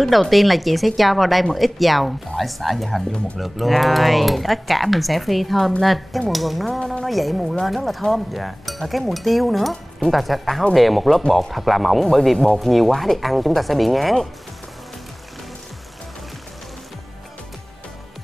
bước đầu tiên là chị sẽ cho vào đây một ít dầu. Tỏi xả và hành vô một lượt luôn. Rồi tất cả mình sẽ phi thơm lên. Cái mùi gừng nó nó nó dậy mùi lên rất là thơm. Dạ. Và cái mùi tiêu nữa. Chúng ta sẽ áo đều một lớp bột thật là mỏng bởi vì bột nhiều quá đi ăn chúng ta sẽ bị ngán.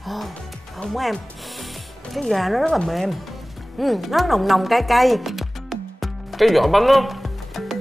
Ờ, không em. Cái gà nó rất là mềm. Ừ, nó nồng nồng cay cay. Cái vỏ bánh á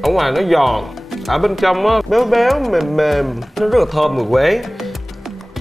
ở ngoài nó giòn ở bên trong á béo béo mềm mềm nó rất là thơm mùi quế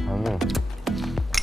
Ừm.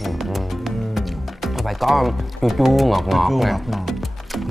Ừm, ừm. Nó phải có chua chua ngọt ngọt chua nè ngọt ngọt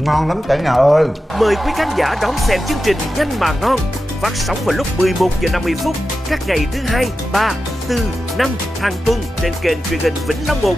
ngon lắm cả nhà ơi Mời quý khán giả đón xem chương trình Nhanh mà ngon phát sóng vào lúc 11 giờ 50 phút các ngày thứ hai, 3, 4, 5 hàng tuần trên kênh truyền hình Vĩnh Long 1